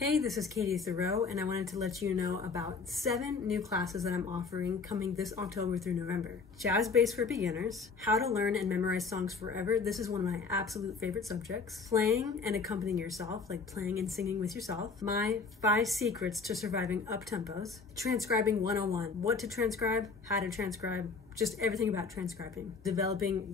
Hey, this is Katie Thiroux, and I wanted to let you know about seven new classes that I'm offering coming this October through November. Jazz Bass for Beginners, How to Learn and Memorize Songs Forever. This is one of my absolute favorite subjects. Playing and accompanying yourself, like playing and singing with yourself. My five secrets to surviving up tempos. Transcribing 101, what to transcribe, how to transcribe, just everything about transcribing, developing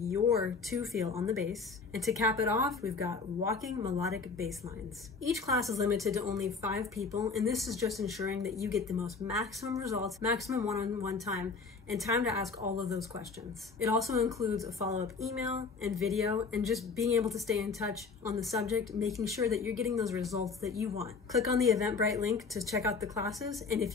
your two feel on the bass. And to cap it off, we've got walking melodic bass lines. Each class is limited to only five people, and this is just ensuring that you get the most maximum results, maximum one on one time, and time to ask all of those questions. It also includes a follow up email and video, and just being able to stay in touch on the subject, making sure that you're getting those results that you want. Click on the Eventbrite link to check out the classes, and if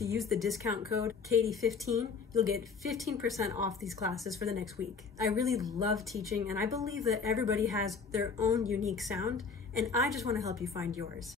you use the discount code Katie15, you'll get 15% off these classes for the next week. I really love teaching, and I believe that everybody has their own unique sound, and I just want to help you find yours.